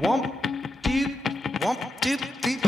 One, two, one, two, three.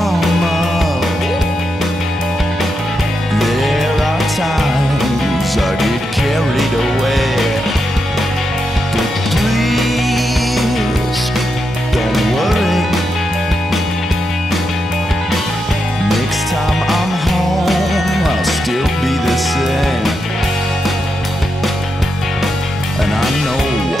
and I know.